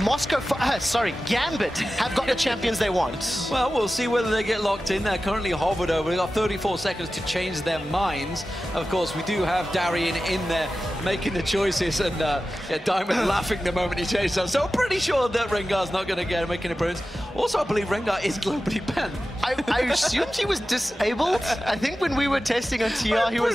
Moscow, uh, sorry, Gambit have got the champions they want. Well, we'll see whether they get locked in. They're currently hovered over. They've got 34 seconds to change their minds. Of course, we do have Darien in there making the choices and uh, yeah, Diamond laughing the moment he changes them. So I'm pretty sure that Rengar's not going to get making an appearance. Also, I believe Rengar is globally banned. I, I assumed he was disabled. I think when we were testing on TR, I'm he was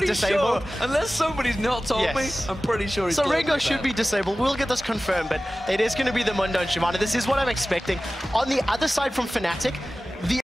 disabled. Sure. Unless somebody's not told Yes. me, I'm pretty sure he's So Rengar should be disabled. We'll get this confirmed, but it is going to be the Mundo and Shimano. This is what I'm expecting. On the other side from Fnatic,